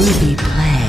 Groovy play.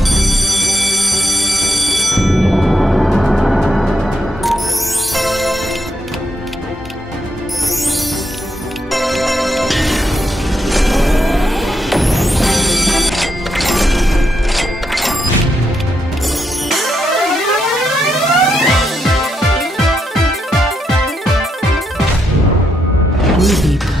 will be movie